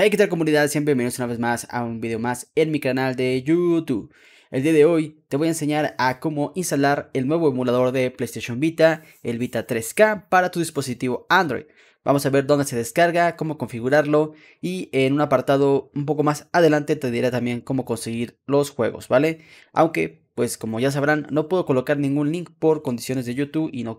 Hey, ¿qué tal comunidad? Siempre bienvenidos una vez más a un video más en mi canal de YouTube. El día de hoy te voy a enseñar a cómo instalar el nuevo emulador de PlayStation Vita, el Vita 3K, para tu dispositivo Android. Vamos a ver dónde se descarga, cómo configurarlo y en un apartado un poco más adelante te diré también cómo conseguir los juegos, ¿vale? Aunque, pues como ya sabrán, no puedo colocar ningún link por condiciones de YouTube y no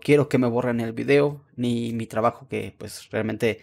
quiero que me borren el video ni mi trabajo que pues realmente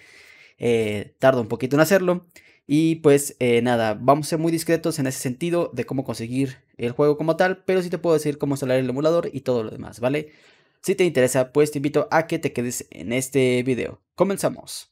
eh, tarda un poquito en hacerlo. Y pues eh, nada, vamos a ser muy discretos en ese sentido de cómo conseguir el juego como tal, pero sí te puedo decir cómo instalar el emulador y todo lo demás, ¿vale? Si te interesa, pues te invito a que te quedes en este video. Comenzamos.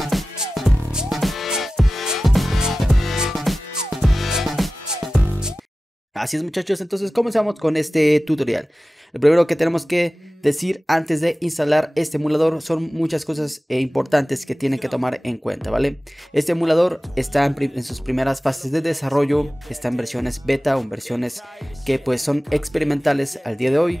Así es muchachos, entonces comenzamos con este tutorial. Lo primero que tenemos que decir antes de instalar este emulador son muchas cosas eh, importantes que tienen que tomar en cuenta, ¿vale? Este emulador está en, sus primeras fases de desarrollo, está en versiones beta o en versiones que pues son experimentales al día de hoy.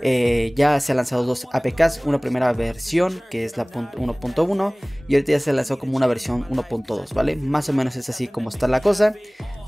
Eh, ya se han lanzado dos APKs, una primera versión que es la 1.1 y ahorita ya se lanzó como una versión 1.2, ¿vale? Más o menos es así como está la cosa.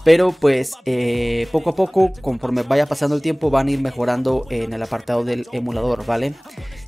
Pero pues eh, poco a poco, conforme vaya pasando el tiempo, van a ir mejorando en el apartado del emulador, ¿vale?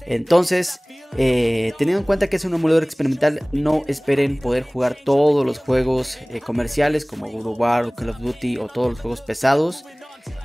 Entonces, eh, teniendo en cuenta que es un emulador experimental, no esperen poder jugar todos los juegos eh, comerciales como God of War o Call of Duty o todos los juegos pesados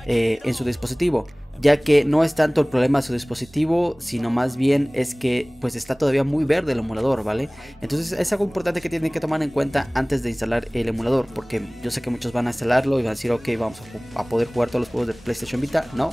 en su dispositivo ya que no es tanto el problema de su dispositivo, sino más bien es que pues está todavía muy verde el emulador, ¿vale? Entonces es algo importante que tienen que tomar en cuenta antes de instalar el emulador, porque yo sé que muchos van a instalarlo y van a decir, ok, vamos a, poder jugar todos los juegos de PlayStation Vita, no.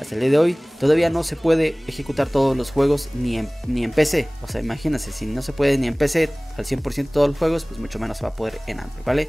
Hasta el día de hoy todavía no se puede ejecutar todos los juegos ni en, ni en PC. O sea, imagínense, si no se puede ni en PC al 100% todos los juegos, pues mucho menos se va a poder en Android, ¿vale?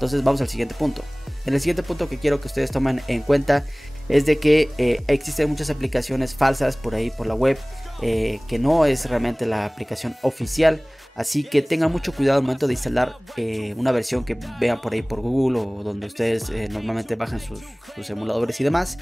Entonces vamos al siguiente punto. En el siguiente punto que quiero que ustedes tomen en cuenta es de que eh, existen muchas aplicaciones falsas por ahí por la web eh, que no es realmente la aplicación oficial. Así que tengan mucho cuidado al momento de instalar eh, una versión que vean por ahí por Google o donde ustedes normalmente bajan sus, sus emuladores y demás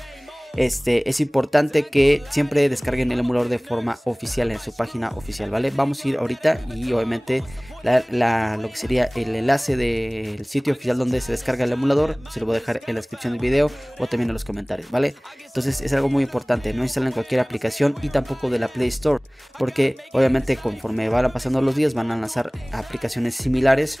este, es importante que siempre descarguen el emulador de forma oficial en su página oficial, ¿vale? Vamos a ir ahorita y obviamente lo que sería el enlace del sitio oficial donde se descarga el emulador, se lo voy a dejar en la descripción del video o también en los comentarios, ¿vale? Entonces es algo muy importante, no instalen cualquier aplicación y tampoco de la Play Store, porque obviamente conforme van pasando los días van a lanzar aplicaciones similares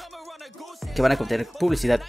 que van a contener publicidad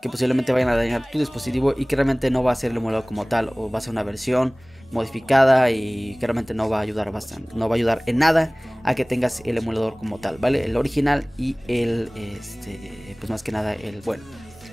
que posiblemente vayan a dañar tu dispositivo y que realmente no va a ser el emulador como tal o va a ser una versión modificada y que realmente no va a ayudar bastante, no va a ayudar en nada a que tengas el emulador como tal, ¿vale? El original y el, este, pues más que nada el bueno.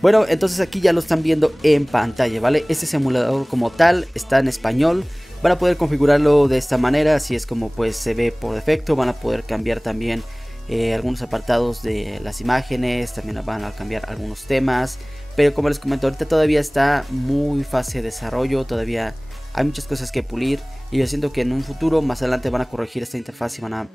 Bueno, entonces aquí ya lo están viendo en pantalla, ¿vale? Este es emulador como tal, está en español. Van a poder configurarlo de esta manera, así es como pues se ve por defecto. Van a poder cambiar también eh, algunos apartados de las imágenes, también van a cambiar algunos temas. Pero como les comento, ahorita todavía está muy fase de desarrollo, todavía hay muchas cosas que pulir. Y yo siento que en un futuro, más adelante, van a corregir esta interfaz y van a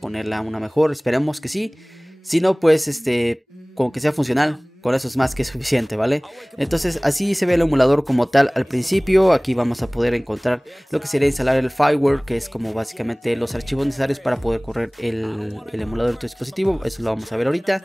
ponerla una mejor. Esperemos que sí. Si no, pues este, con que sea funcional, con eso es más que suficiente, ¿vale? Entonces así se ve el emulador como tal al principio, aquí vamos a poder encontrar lo que sería instalar el fireware, que es como básicamente los archivos necesarios para poder correr el, emulador de tu dispositivo, eso lo vamos a ver ahorita,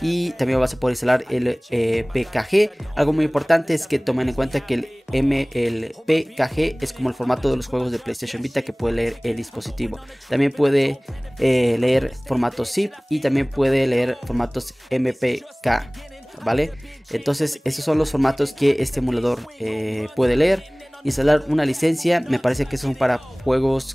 y también vas a poder instalar el eh, PKG, algo muy importante es que tomen en cuenta que el MLPKG es como el formato de los juegos de PlayStation Vita que puede leer el dispositivo, también puede eh, leer formatos zip y también puede leer formatos MPK ¿vale? Entonces, esos son los formatos que este emulador eh, puede leer. Instalar una licencia, me parece que son para juegos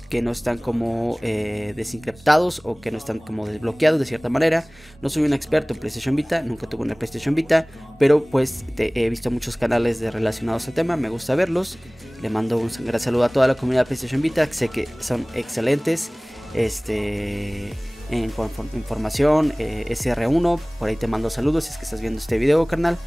que no están como eh, desencriptados o que no están como desbloqueados de cierta manera. No soy un experto en PlayStation Vita, nunca tuve una PlayStation Vita, pero pues he visto muchos canales de relacionados al tema, me gusta verlos. Le mando un gran saludo a toda la comunidad de PlayStation Vita, sé que son excelentes. Este información, eh, SR1, por ahí te mando saludos si es que estás viendo este video, carnal.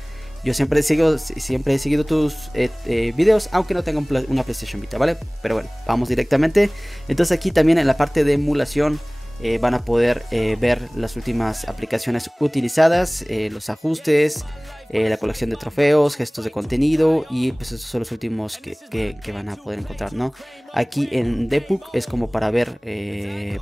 Yo siempre seguido, siempre he seguido tus eh, eh, videos, aunque no tenga una PlayStation Vita, ¿vale? Pero bueno, vamos directamente. Entonces aquí también en la parte de emulación eh, van a poder ver las últimas aplicaciones utilizadas, los ajustes, la colección de trofeos, gestos de contenido y pues esos son los últimos que, van a poder encontrar, ¿no? Aquí en Depuk es como para ver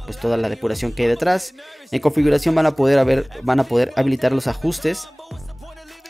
pues toda la depuración que hay detrás. En configuración van a poder, ver, van a poder habilitar los ajustes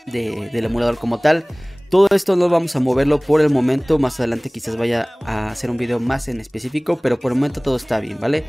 del emulador como tal. Todo esto no vamos a moverlo por el momento, más adelante quizás vaya a hacer un video más en específico, pero por el momento todo está bien, ¿vale?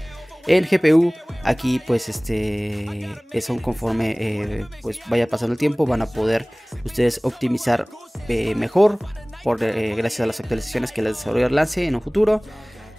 En GPU, aquí pues este, son conforme eh, pues vaya pasando el tiempo, van a poder ustedes optimizar eh, mejor por, eh, gracias a las actualizaciones que el desarrollador lance en un futuro.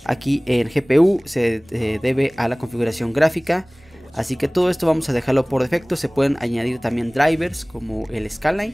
Aquí en GPU se debe a la configuración gráfica. Así que todo esto vamos a dejarlo por defecto. Se pueden añadir también drivers como el Skyline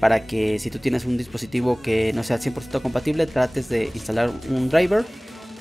para que si tú tienes un dispositivo que no sea 100% compatible, trates de instalar un driver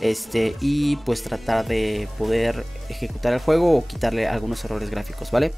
este, y pues tratar de poder ejecutar el juego o quitarle algunos errores gráficos, ¿vale?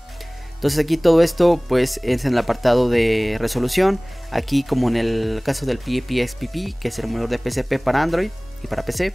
Entonces aquí todo esto pues es en el apartado de resolución, aquí como en el caso del PPXPP, que es el emulador de PCP para Android y para PC,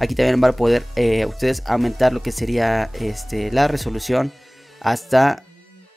aquí también van a poder eh, ustedes aumentar lo que sería este, la resolución hasta,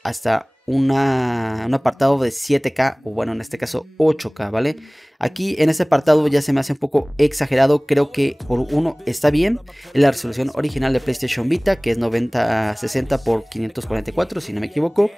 hasta un apartado de 7K o bueno en este caso 8K, ¿vale? Aquí en este apartado ya se me hace un poco exagerado, creo que por uno está bien, en la resolución original de PlayStation Vita que es 9060 por 544 si no me equivoco,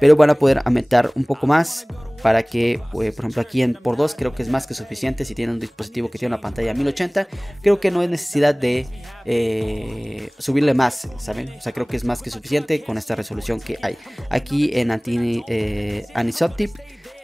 pero van a poder aumentar un poco más para que, pues, por ejemplo, aquí en por 2 creo que es más que suficiente si tienen un dispositivo que tiene una pantalla 1080, creo que no hay necesidad de eh, subirle más, ¿saben? O sea, creo que es más que suficiente con esta resolución que hay. Aquí en Anti, eh,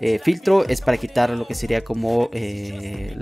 eh, filtro es para quitar lo que sería como eh,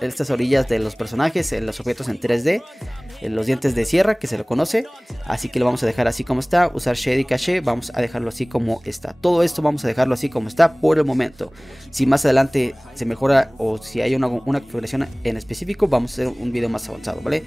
estas orillas de los personajes, en los objetos en 3D, en los dientes de sierra que se lo conoce. Así que lo vamos a dejar así como está. Usar Shade y Cache, vamos a dejarlo así como está. Todo esto vamos a dejarlo así como está por el momento. Si más adelante se mejora o si hay una, configuración en específico, vamos a hacer un video más avanzado, ¿vale?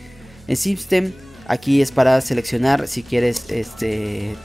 En System Aquí es para seleccionar si quieres, este,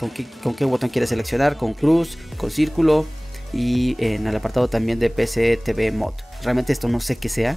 con qué botón quieres seleccionar, con cruz, con círculo, y en el apartado también de PC TV Mod. Realmente esto no sé qué sea,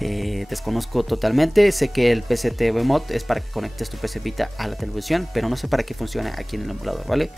eh, desconozco totalmente. Sé que el PC TV Mod es para que conectes tu PC Vita a la televisión, pero no sé para qué funciona aquí en el emulador, ¿vale?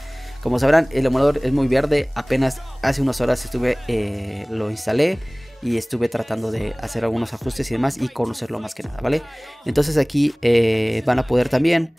Como sabrán, el emulador es muy verde. Apenas hace unas horas estuve, eh, lo instalé y estuve tratando de hacer algunos ajustes y demás y conocerlo más que nada, ¿vale? Entonces aquí eh, van a poder también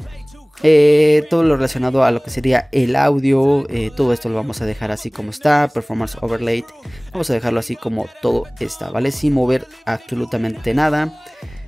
eh, todo lo relacionado a lo que sería el audio, eh, todo esto lo vamos a dejar así como está, performance overlay, vamos a dejarlo así como todo está, ¿vale? Sin mover absolutamente nada.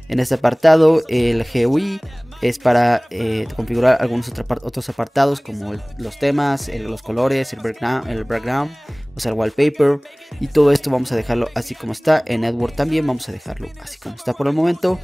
En este apartado, el GUI es para eh, configurar algunos otros apartados como los temas, los colores, el background, el o sea, el wallpaper. Y todo esto vamos a dejarlo así como está. En Network también vamos a dejarlo así como está por el momento.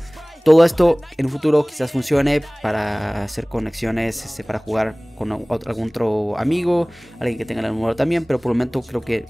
Todo esto en un futuro quizás funcione para hacer conexiones, este, para jugar con algún otro amigo, alguien que tenga el número también, pero por el momento creo que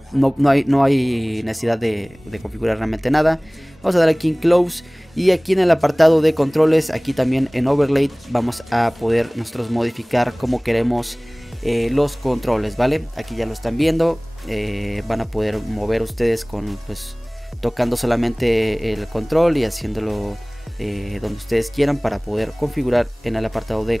no, hay, no hay necesidad de, configurar realmente nada. Vamos a dar aquí en Close y aquí en el apartado de controles, aquí también en Overlay vamos a poder nosotros modificar como queremos eh, los controles, ¿vale? Aquí ya lo están viendo, eh, van a poder mover ustedes con pues tocando solamente el control y haciéndolo eh, donde ustedes quieran para poder configurar en el apartado de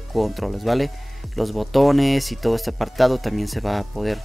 controles, ¿vale? Los botones y todo este apartado también se va a poder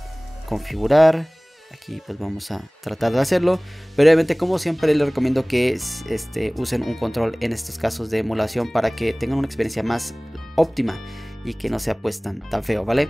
configurar. Aquí pues vamos a tratar de hacerlo. Pero obviamente como siempre les recomiendo que este, usen un control en estos casos de emulación para que tengan una experiencia más óptima y que no sea pues tan, tan feo, ¿vale?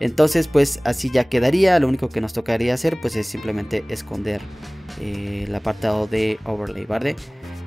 Entonces pues así ya quedaría. Lo único que nos tocaría hacer pues es simplemente esconder eh, el apartado de overlay, ¿vale?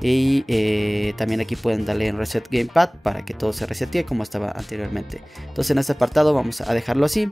Y eh, también aquí pueden darle en Reset Gamepad para que todo se resete como estaba anteriormente. Entonces en este apartado vamos a dejarlo así.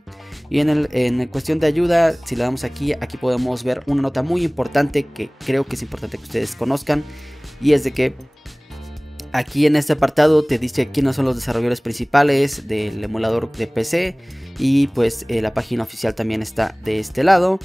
Y en, el, en cuestión de ayuda, si le damos aquí, aquí podemos ver una nota muy importante que creo que es importante que ustedes conozcan. Y es de que aquí en este apartado te dice quiénes son los desarrolladores principales del emulador de PC. Y pues eh, la página oficial también está de este lado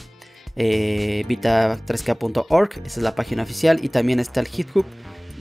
eh, vita3k.org, esa es la página oficial y también está el GitHub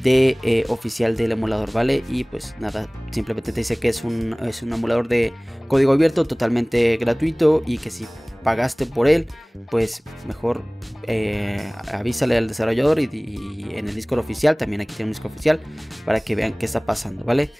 de eh, oficial del emulador, ¿vale? Y pues nada, simplemente te dice que es un, es un emulador de código abierto totalmente gratuito y que si pagaste por él, pues mejor eh, avísale al desarrollador y, en el Discord oficial, también aquí tiene un Discord oficial para que vean qué está pasando, ¿vale?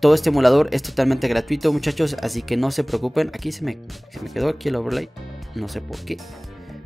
todo este emulador es totalmente gratuito muchachos, así que no se preocupen. Aquí se me, se me quedó aquí el overlay, no sé por qué.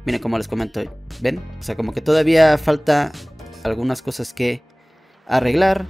Miren como les comento, ¿ven? O sea, como que todavía falta algunas cosas que arreglar.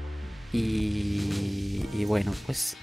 Y, bueno, pues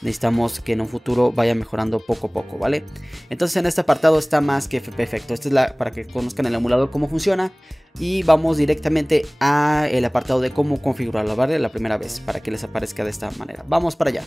necesitamos que en un futuro vaya mejorando poco a poco, ¿vale? Entonces en este apartado está más que perfecto. Esta es la para que conozcan el emulador cómo funciona y vamos directamente a el apartado de cómo configurarlo, ¿vale? La primera vez para que les aparezca de esta manera. Vamos para allá.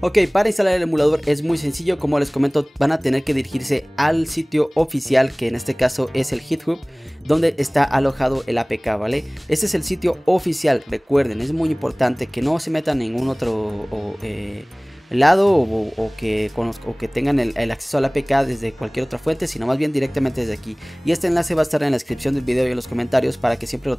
Ok, para instalar el emulador es muy sencillo, como les comento van a tener que dirigirse al sitio oficial que en este caso es el GitHub donde está alojado el APK, ¿vale? Este es el sitio oficial, recuerden, es muy importante que no se metan en ningún otro eh, lado o, que que tengan el, acceso al APK desde cualquier otra fuente, sino más bien directamente desde aquí. Y este enlace va a estar en la descripción del video y en los comentarios para que siempre lo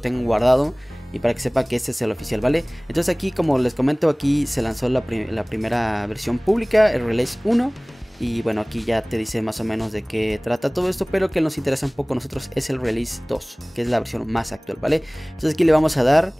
tengan guardado y para que sepa que este es el oficial, ¿vale? Entonces aquí, como les comento, aquí se lanzó la, la primera versión pública, el Release 1 y bueno, aquí ya te dice más o menos de qué trata todo esto, pero que nos interesa un poco a nosotros es el Release 2, que es la versión más actual, ¿vale? Entonces aquí le vamos a dar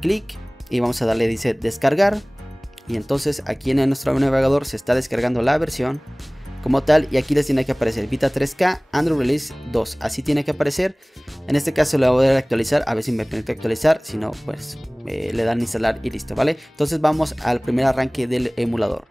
clic y vamos a darle, dice descargar. Y entonces aquí en nuestro navegador se está descargando la versión como tal y aquí les tiene que aparecer Vita 3K Android Release 2 así tiene que aparecer en este caso le voy a dar actualizar a ver si me permite actualizar si no pues eh, le dan instalar y listo vale entonces vamos al primer arranque del emulador.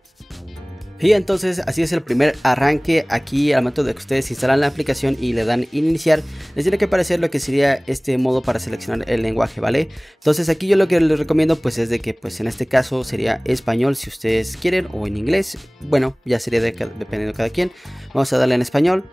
Y entonces así es el primer arranque aquí al momento de que ustedes instalan la aplicación y le dan iniciar les tiene que aparecer lo que sería este modo para seleccionar el lenguaje vale entonces aquí yo lo que les recomiendo pues es de que pues en este caso sería español si ustedes quieren o en inglés bueno ya sería dependiendo de cada quien. Vamos a darle en español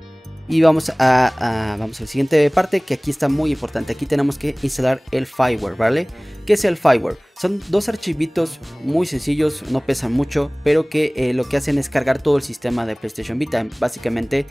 y vamos a, vamos a la siguiente parte que aquí está muy importante. Aquí tenemos que instalar el fireware, ¿vale? ¿Qué es el fireware? Son dos archivitos muy sencillos, no pesan mucho, pero que eh, lo que hacen es cargar todo el sistema de PlayStation Vita. Básicamente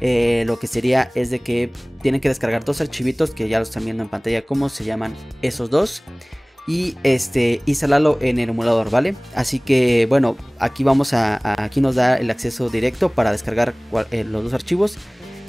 eh, lo que sería es de que tienen que descargar dos archivitos que ya los están viendo en pantalla, cómo se llaman esos dos y este instalarlo en el emulador, ¿vale? Así que bueno, aquí vamos a, aquí nos da el acceso directo para descargar eh, los dos archivos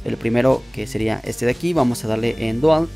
el primero que sería este de aquí vamos a darle en dual.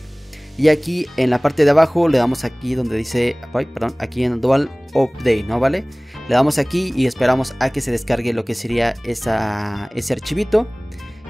Y aquí en la parte de abajo le damos aquí donde dice perdón aquí en dual update no vale le damos aquí y esperamos a que se descargue lo que sería esa, ese archivito.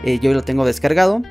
Eh, yo lo tengo descargado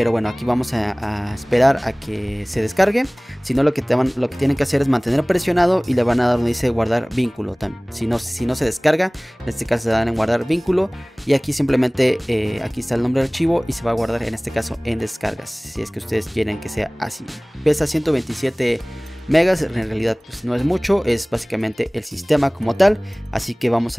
pero bueno, aquí vamos a, esperar a que se descargue. Si no, lo que, te lo que tienen que hacer es mantener presionado y le van a dar donde dice guardar vínculo. Si no, si no se descarga, en este caso se dan en guardar vínculo. Y aquí simplemente, eh, aquí está el nombre del archivo y se va a guardar en este caso en descargas. Si es que ustedes quieren que sea así. Pesa 127 megas en realidad pues no es mucho es básicamente el sistema como tal así que vamos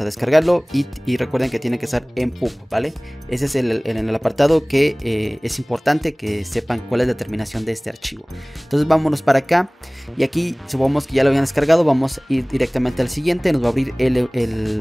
a descargarlo y, recuerden que tiene que estar en pub vale ese es el, el apartado que eh, es importante que sepan cuál es la terminación de este archivo. Entonces vámonos para acá y aquí supongamos que ya lo habían descargado vamos a ir directamente al siguiente nos va a abrir el,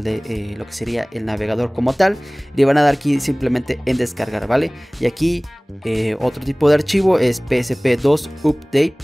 de eh, lo que sería el navegador como tal le van a dar aquí simplemente en descargar vale y aquí eh, otro tipo de archivo es psp2 update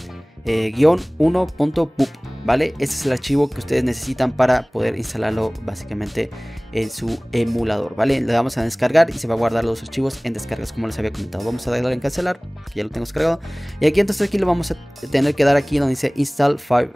eh, 1.pup, ¿vale? Este es el archivo que ustedes necesitan para poder instalarlo básicamente en su emulador, ¿vale? Le damos a descargar y se va a guardar los archivos en descargas como les había comentado. Vamos a darle en cancelar, ya lo tengo descargado. Y aquí entonces aquí lo vamos a tener que dar aquí donde dice install file,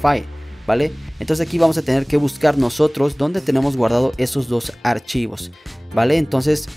file ¿vale? Entonces aquí vamos a tener que buscar nosotros donde tenemos guardado esos dos archivos, ¿vale? Entonces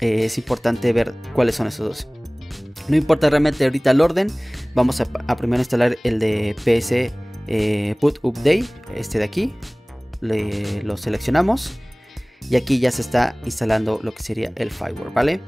eh, es importante ver cuáles son esos dos. No importa realmente ahorita el orden, vamos a, primero instalar el de PS eh, Put Update, este de aquí. lo seleccionamos y aquí ya se está instalando lo que sería el firewall, ¿vale?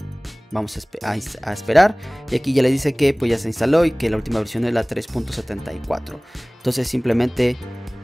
Vamos a, esperar y aquí ya le dice que pues ya se instaló y que la última versión es la 3.74. Entonces simplemente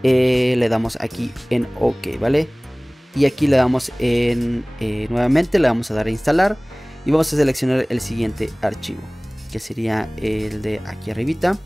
eh, le damos aquí en OK, ¿vale? Y aquí le damos en eh, nuevamente, le vamos a dar a instalar y vamos a seleccionar el siguiente archivo que sería el de aquí arribita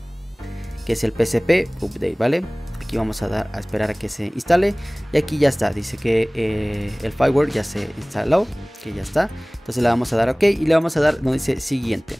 que es el PCP update vale aquí vamos a dar a esperar a que se instale. Y aquí ya está dice que eh, el firewall ya se instaló que ya está. Entonces le vamos a dar ok y le vamos a dar donde dice siguiente.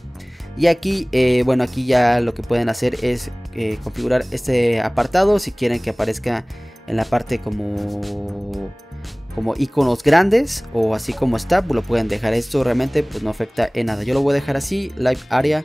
Y aquí eh, bueno aquí ya lo que pueden hacer es eh, configurar este apartado. Si quieren que aparezca en la parte como como iconos grandes o así como está, pues lo pueden dejar. Esto realmente pues no afecta en nada. Yo lo voy a dejar así, live area.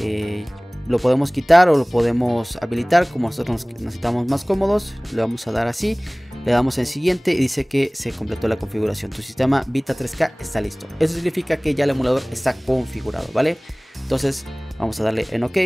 Eh, lo podemos quitar o lo podemos habilitar como nosotros necesitamos más cómodos. Le vamos a dar así. le damos en siguiente y dice que se completó la configuración. Tu sistema Vita 3K está listo. Eso significa que ya el emulador está configurado, ¿vale? Entonces vamos a darle en OK.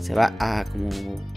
Se va a, como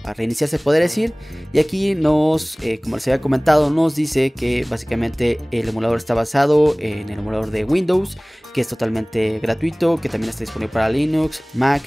a reiniciar, se puede decir. Y aquí nos, eh, como les había comentado, nos dice que básicamente el emulador está basado en el emulador de Windows, que es totalmente gratuito, que también está disponible para Linux, Mac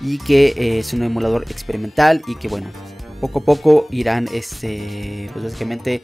y que eh, es un emulador experimental y que bueno, poco a poco irán este, pues básicamente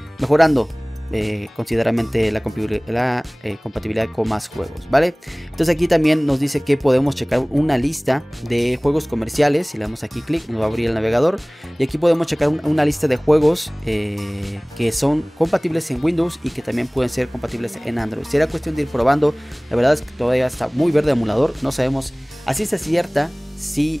mejorando eh, considerablemente la, eh, compatibilidad con más juegos, ¿vale? Entonces aquí también nos dice que podemos checar una lista de juegos comerciales. Si le damos aquí clic, nos va a abrir el navegador. Y aquí podemos checar una lista de juegos eh, que son compatibles en Windows y que también pueden ser compatibles en Android. Será cuestión de ir probando. La verdad es que todavía está muy verde emulador. No sabemos así se cierta si,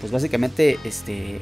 pues básicamente, este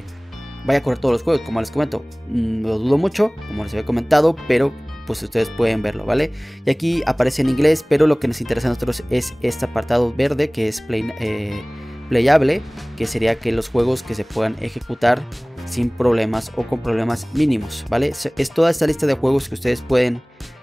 vaya a correr todos los juegos, como les comento. Mm, lo dudo mucho, como les había comentado, pero pues ustedes pueden verlo, ¿vale? Y aquí aparece en inglés, pero lo que nos interesa a nosotros es este apartado verde que es eh, playable, que sería que los juegos que se puedan ejecutar sin problemas o con problemas mínimos, ¿vale? Es toda esta lista de juegos que ustedes pueden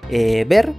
eh, ver.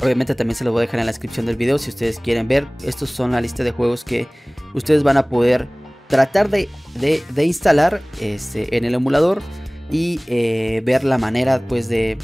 Obviamente también se los voy a dejar en la descripción del video si ustedes quieren ver. Estos son la lista de juegos que ustedes van a poder tratar de, instalar este, en el emulador y eh, ver la manera pues de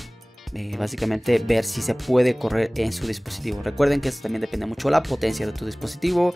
eh, básicamente ver si se puede correr en su dispositivo. Recuerden que esto también depende mucho de la potencia de tu dispositivo,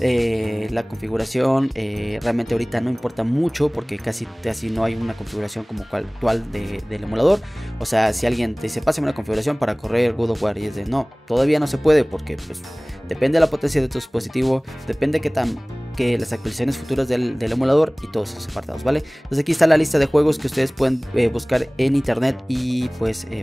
eh, la configuración. realmente ahorita no importa mucho porque casi, casi no hay una configuración como actual del emulador. O sea, si alguien te dice, pásame una configuración para correr God of War y es de no, todavía no se puede porque pues depende de la potencia de tu dispositivo, depende que tan que las actualizaciones futuras del, emulador y todos esos apartados, ¿vale? Entonces aquí está la lista de juegos que ustedes pueden eh, buscar en internet y pues eh,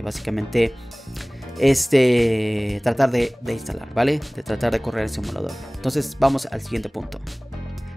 básicamente este tratar de, instalar, ¿vale? De tratar de correr ese emulador. Entonces vamos al siguiente punto.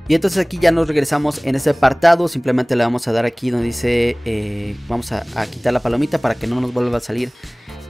Y entonces aquí ya nos regresamos en este apartado. Simplemente le vamos a dar aquí donde dice. Eh, vamos a, quitar la palomita para que no nos vuelva a salir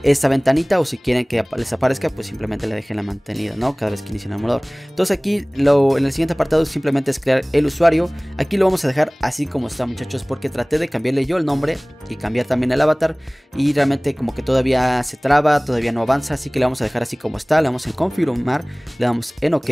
esta ventanita o si quieren que les aparezca pues simplemente le dejen la mantenida no cada vez que inician el emulador. Entonces aquí lo, en el siguiente apartado simplemente es crear el usuario. Aquí lo vamos a dejar así como está muchachos porque traté de cambiarle yo el nombre y cambiar también el avatar. Y realmente como que todavía se traba todavía no avanza así que le vamos a dejar así como está. Le damos en confirmar le damos en ok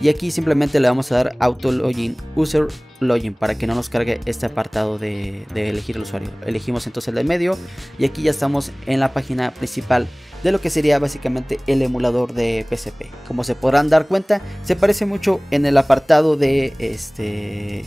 y aquí simplemente le vamos a dar auto login user login para que no nos cargue este apartado de, elegir el usuario. Elegimos entonces el de medio y aquí ya estamos en la página principal de lo que sería básicamente el emulador de PSP. Como se podrán dar cuenta, se parece mucho en el apartado de este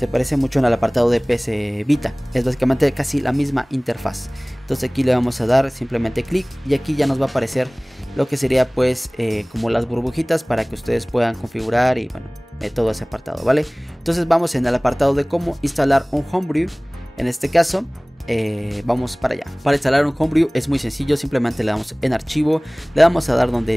se parece mucho en el apartado de PC Vita. Es básicamente casi la misma interfaz. Entonces aquí le vamos a dar simplemente clic y aquí ya nos va a aparecer lo que sería pues eh, como las burbujitas para que ustedes puedan configurar y bueno todo ese apartado, ¿vale? Entonces vamos en el apartado de cómo instalar un Homebrew. En este caso, eh, vamos para allá. Para instalar un Homebrew es muy sencillo, simplemente le damos en archivo, le damos a dar donde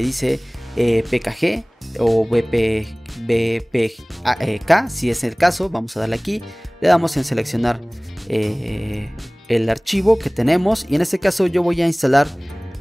dice eh, PKG o BP, BPK, si es el caso, vamos a darle aquí, le damos en seleccionar eh, el archivo que tenemos y en este caso yo voy a instalar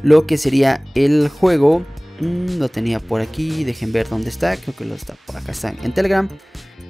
lo que sería el juego Mm, lo tenía por aquí, dejen ver dónde está, creo que lo está por acá, está en Telegram.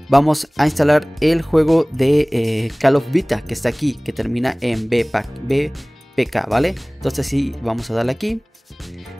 Vamos a instalar el juego de eh, Call of Vita que está aquí, que termina en BPK, ¿vale? Entonces sí, vamos a darle aquí.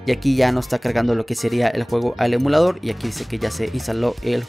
Y aquí ya nos está cargando lo que sería el juego al emulador. Y aquí dice que ya se instaló el,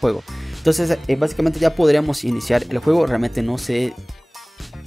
juego. Entonces eh, básicamente ya podríamos iniciar el juego. Realmente no sé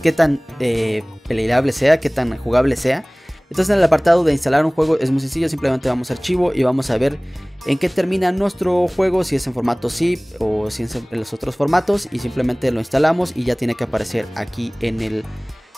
qué tan eh, peleable sea, qué tan jugable sea. Entonces en el apartado de instalar un juego es muy sencillo, simplemente vamos a archivo y vamos a ver en qué termina nuestro juego, si es en formato zip o si es en los otros formatos y simplemente lo instalamos y ya tiene que aparecer aquí en el,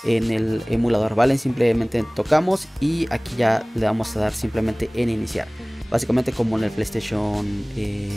en el emulador, ¿vale? Simplemente tocamos y aquí ya le vamos a dar simplemente en iniciar, básicamente como en el PlayStation eh,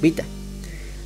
Vita.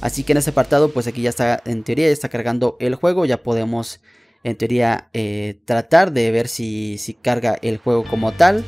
Así que en ese apartado pues aquí ya está, en teoría ya está cargando el juego, ya podemos en teoría eh, tratar de ver si, si, carga el juego como tal.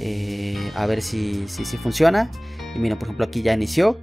Eh, a ver si, si, funciona. Y mira, por ejemplo, aquí ya inició.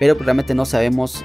Pero realmente no sabemos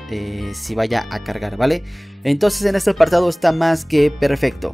si vaya a cargar, ¿vale? Entonces en este apartado está más que perfecto.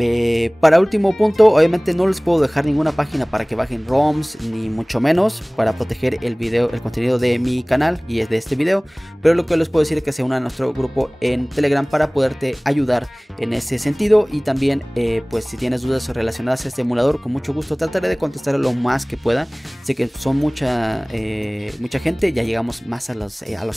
Eh, para último punto, obviamente no les puedo dejar ninguna página para que bajen ROMs, ni mucho menos para proteger el video, el contenido de mi canal y es de este video. Pero lo que les puedo decir es que se unan a nuestro grupo en Telegram para poderte ayudar en ese sentido. Y también, eh, pues si tienes dudas relacionadas a este emulador, con mucho gusto trataré de contestar lo más que pueda. Sé que son mucha, eh, mucha gente, ya llegamos más a los, a los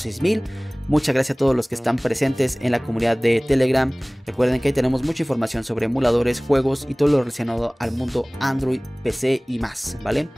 6000. Muchas gracias a todos los que están presentes en la comunidad de Telegram. Recuerden que ahí tenemos mucha información sobre emuladores juegos y todo lo relacionado al mundo Android, PC y más, ¿vale?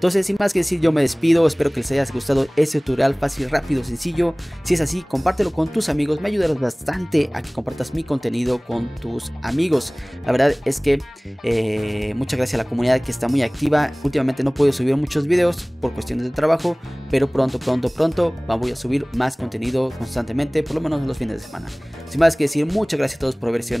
Entonces, sin más que decir, yo me despido. Espero que les haya gustado este tutorial fácil, rápido, sencillo. Si es así, compártelo con tus amigos. Me ayudarás bastante a que compartas mi contenido con tus amigos. La verdad es que eh, muchas gracias a la comunidad que está muy activa. Últimamente no puedo subir muchos videos por cuestiones de trabajo, pero pronto, pronto, pronto voy a subir más contenido constantemente, por lo menos los fines de semana. Sin más que decir, muchas gracias a todos por haber sido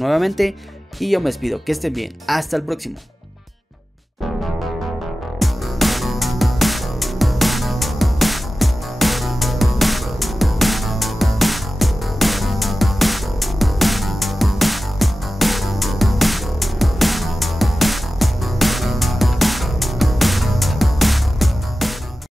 nuevamente. Y yo me despido. Que estén bien. Hasta el próximo.